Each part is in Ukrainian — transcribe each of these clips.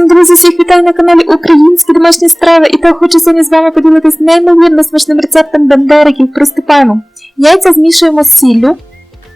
Усім друзі, всіх вітаю на каналі Українські домашні страви і так хочу сьогодні з вами поділитися неймовірно смачним рецептом бендериків. Приступаємо. Яйця змішуємо з сіллю,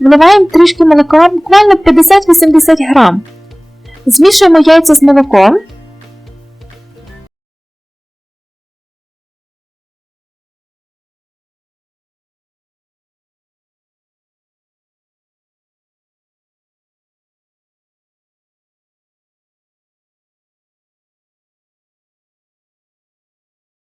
вливаємо трішки молока, буквально 50-80 грам. Змішуємо яйця з молоком.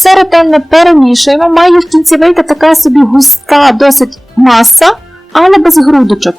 Все ретельно перемішуємо. Має в кінці вийти така собі густа, досить маса, але без грудочок.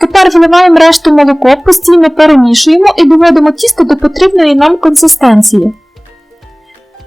Тепер вливаємо решту молоко, постійно перемішуємо і доводимо тісто до потрібної нам консистенції.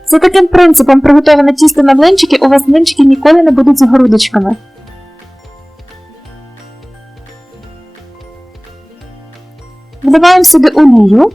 За таким принципом приготоване тісто на блинчики, у вас блинчики ніколи не будуть з грудочками. Вливаємо сюди олію.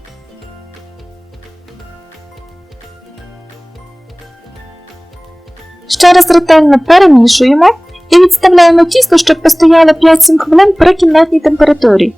Ще раз ретельно перемішуємо і відставляємо тісто, щоб постояло 5-7 хвилин при кімнатній температурі.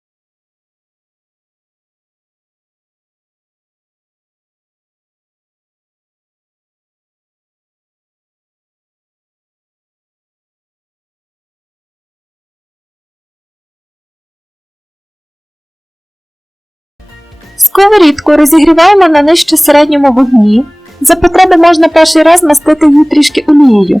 Сковорідку розігріваємо на нижче середньому вогні. За потреби можна перший раз мастити її трішки олією.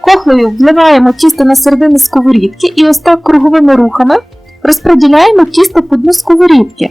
Кохлею вливаємо тісто на середину сковорідки і ось так круговими рухами розподіляємо тісто по дну сковорідки.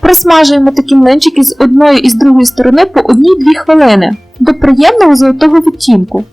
Просмажуємо такі млинчики з одної і з другої сторони по 1-2 хвилини до приємного золотого відтінку.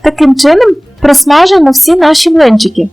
Таким чином просмажуємо всі наші млинчики.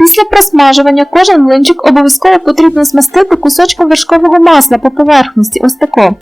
Після просмажування кожен млинчик обов'язково потрібно змастити кусочком вершкового масла по поверхності, ось тако.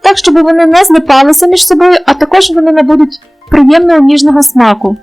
Так, щоб вони не злипалися між собою, а також вони набудуть приємного ніжного смаку.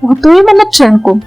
Готуємо начинку.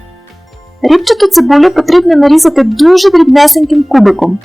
Рібчату цибулю потрібно нарізати дуже дрібнесеньким кубиком.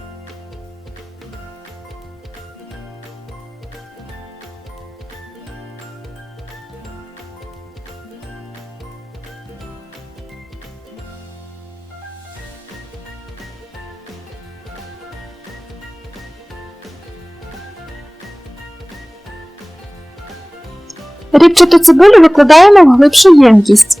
Рібчату цибулю викладаємо в глибшу ємкість.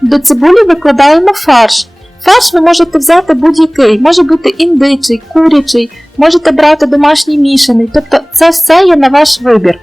До цибулі викладаємо фарш. Фарш ви можете взяти будь-який, може бути індичий, курячий, можете брати домашній мішаний, тобто це все є на ваш вибір.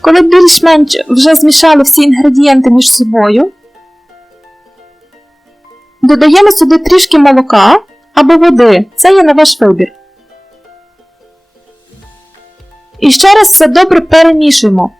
Коли більш-менш вже змішали всі інгредієнти між собою, додаємо сюди трішки молока або води. Це є на ваш вибір. І ще раз все добре перемішуємо.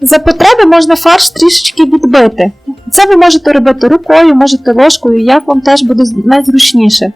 За потреби можна фарш трішечки відбити. Це ви можете робити рукою, можете ложкою, як вам теж буде найзручніше.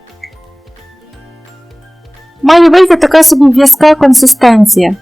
Має вийти така собі в'язка консистенція.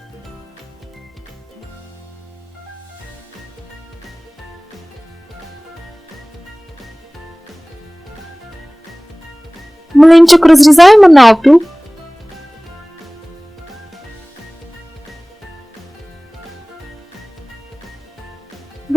Млинчик розрізаємо навпіл.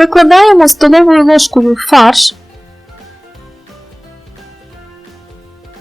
Викладаємо столовою ложкою фарш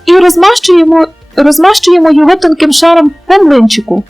і розмащуємо, розмащуємо його тонким шаром по млинчику.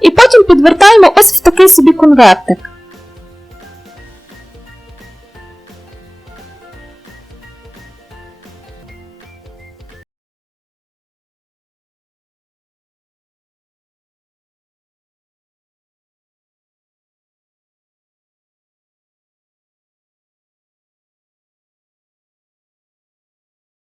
І потім підвертаємо ось в такий собі конвертик.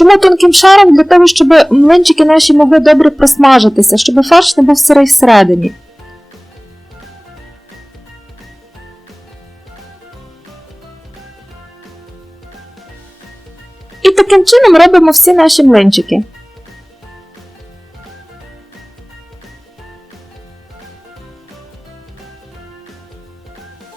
Чому тонким шаром? Для того, щоб млинчики наші могли добре просмажитися, щоб фарш не був сирий всередині. І таким чином робимо всі наші млинчики.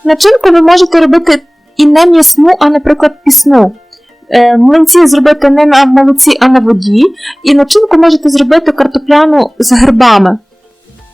Начинку ви можете робити і не м'ясну, а, наприклад, пісну. Е, Млинці зробити не на молоці, а на воді. І начинку можете зробити картопляну з грибами.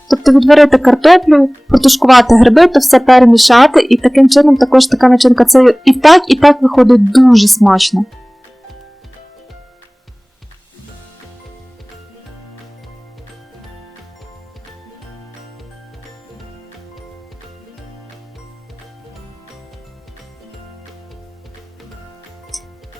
Тобто відварити картоплю, протушкувати гриби, то все перемішати, і таким чином також така начинка це і так, і так виходить дуже смачно.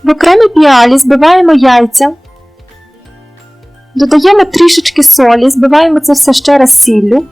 В окремій піалі збиваємо яйця, додаємо трішечки солі, збиваємо це все ще раз сіллю.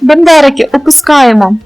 Бендерики опускаємо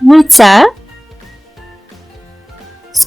в яйце.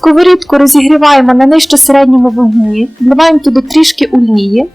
Сковорідку розігріваємо на нижче середньому вогні, вливаємо туди трішки олії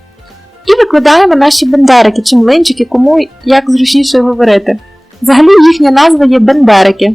і викладаємо наші бендерики чи млинчики, кому як зручніше говорити. Взагалі їхня назва є бендерики.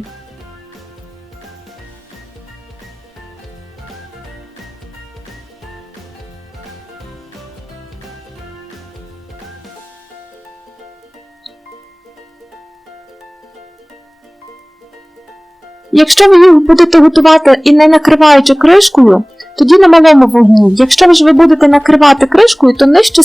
Якщо ви їх будете готувати і не накриваючи кришкою, тоді на малому вогні. Якщо ж ви будете накривати кришкою, то нижче